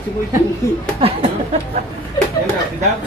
si Boy Chunky. Yan na, si Dab.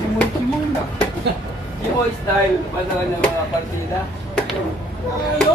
Simul-simul na. Kimoy style, panahon ng mga partida. Ano?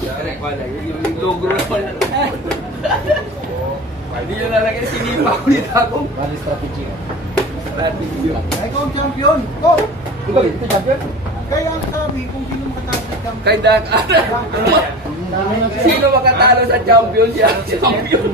Correct pala, yung yung logo na pala. Hindi nyo nalagay, sinipa ko ni Dagong. Bali strategy. Strategy yun. Ay, ikaw ang champion. Go! Ikaw, ito champion? Kaya ang sabi, kung sino makatalo sa champion. Kay na siya. Makatalo sa champion siya? Champion.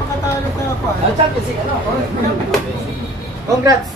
Makatalo sa apa? Ah, champion si ano? Champion. Congrats!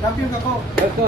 Champion ako. Ito.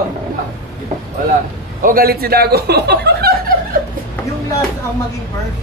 Wala. Oh, galit si Dago. Yung last ang maging first.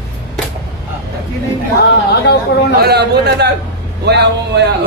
Yung last? Ah, agaw corona. Wala, buta na. Maya mo, maya.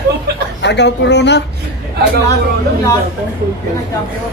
Agaw Corona? Agaw Yung last, corona. yung last, yun ang champion.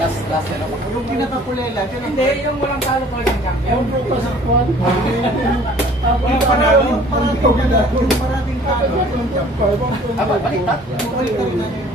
Last, last ano? Yung pinakapulela, yun ang Hindi, yung walang talo pa rin champion. Yung puto sa squad. Yung panalo, yung parating talo, yung parating talo, yung champion. Aba, baliktad. Balik ka rin na yun.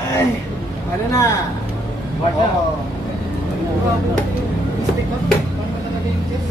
Ay, ano na? Oo.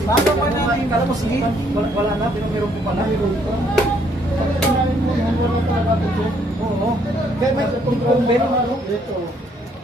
Bago pa natin Kala mo sige? Wala, wala na, pero meron po pala. Oo. Kaya may meron ano?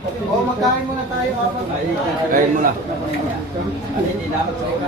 Oo, magkain muna tayo. Kain mo na.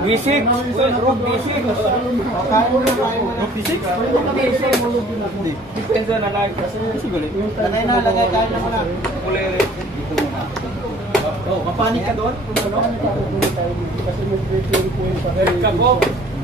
Bisik. Rock bisik. Kain muna tayo muna. Depensa na lang. Bisik. Lagay na, lagay, kain na muna. Kulere. Oh, mapanik ka doon? Kung ano? Kabok.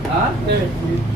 Ha? Yan na. Ulit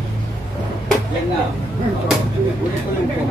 ko yung po.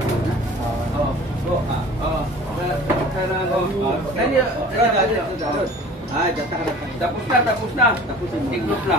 Oh, oh, ah, oh. Kana oh. Nanya, Ah, jata ka na. Tapos na, tapos na. Tapos na. Tiglop na.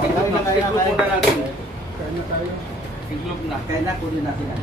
Tiglop na. Tiglop muna natin. Tiglop na. Kaya na, kunin natin yan.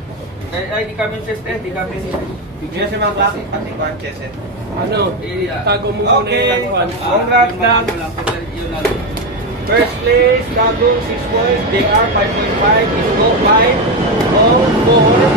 Ay, ay, di kami sister, di kami Kaya si Mga Bakit, pati ko ang cheset. Ano? Tago mo muna Okay. yung lang. Congrats, Dam. Yun lang. Dagong 6 points, JR 5.5, Isko 5, Bong 4,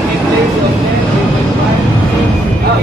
fifth place, Jose 3.5, Ah,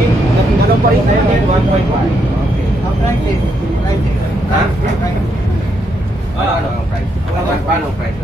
Ano pa rin tayo? 1.5. Okay. Ang practice. Practice. Ha? Ah, Ano ang price? Paano ang price?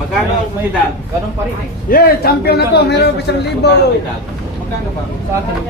Magkano ang may dag? Ganun pa rin eh. Yeah, champion ako. Meron pa isang libo. Magkano ba? Sa akin,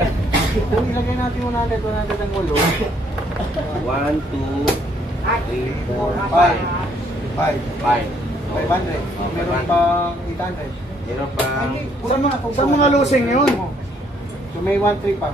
Kung ilagay natin 100, 100 ang ulo. 1, 2, 3, 4, 5. 5. 5. 5. 500. Oh, Meron 500. pang 800. Meron pang Sa mga, sa mga losing yun. So may 1-3 pa.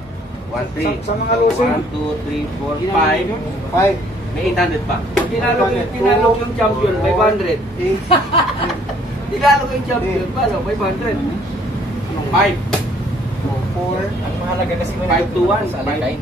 1, 3. Sa- sa mga losing. 1, 2, 3, 4, 5. 5. May 800 pa. Tinalo yung, tinalo yung champion, 500. 8. Tinalo yung champion, paano? 500. 5. 4. ang mahalaga kasi mo Five to one. Sa alikay.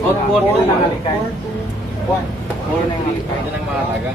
Out 4 to 1. 4 to 1. 4, 3, Ito lang mahalaga.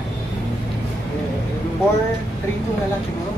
4, 3, 2 na lang siguro.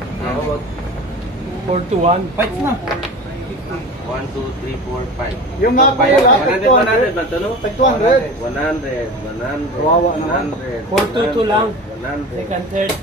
4 to 1. Fights na. 1, 2, 3, 4, 5. Yung mga Five. pala, 100, 100 ba ito, no? Tag 200. 100, 100. Kawawa naman. 100. 422 lang. 100. Second, third.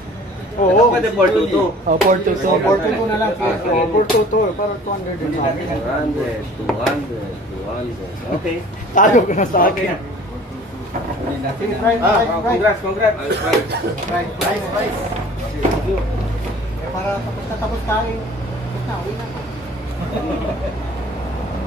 Oo. Pwede 422. Oh, 4 to 2. So, 4 to 2 na lang. Ah, sige. Oh, 4 to 2. Parang 200 din sa akin. 100, 200, 200. Okay. Tago ka na sa akin. Sige, try, try, try. congrats, congrats. Try, try, try. Para tapos na tapos tayo. Tapos na, uwi na.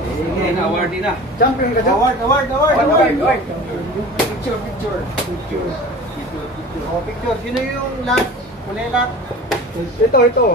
Sige, na-awardee na. Champion ka. Award, award, award, Award, award. Picture, picture. Picture. Oh, picture. Sino yung last? Kulelat. Ito, ito.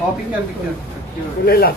Oh, picture, picture. Picture. Kulela.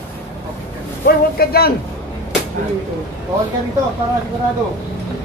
Oh. Hoy, huwag ka dyan. Bawal ka dito para sigurado.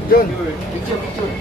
Yun. Picture, picture.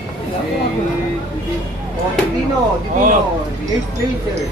Oh, Divino, Divino. Eight placer.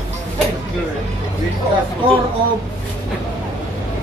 The score of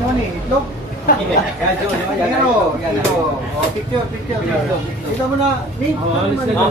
Tony, look. Zero, zero. Oh, picture, picture, picture. Dito mo na, Nick. Dito,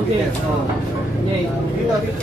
dito.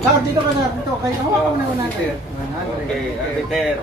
Sir, dito ka na, dito. Kaya hawakan mo na 100. 100. Okay, arbiter.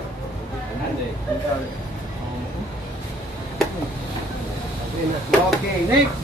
Okay, next.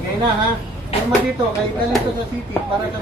Bigay na ha. Firma dito, kay galing to sa city para sa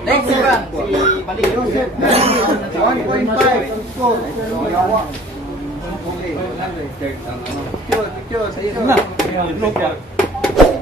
Next. Frank. Si Balik. Joseph, 1.5 ang score. Yawa. Okay. Third ang ano. Picture, picture, picture. Na. Group pa.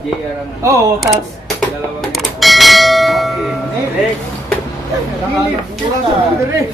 JR ang. Oo, tapos. Dalawang Okay. Next. Next. Philip, Philip, Philip,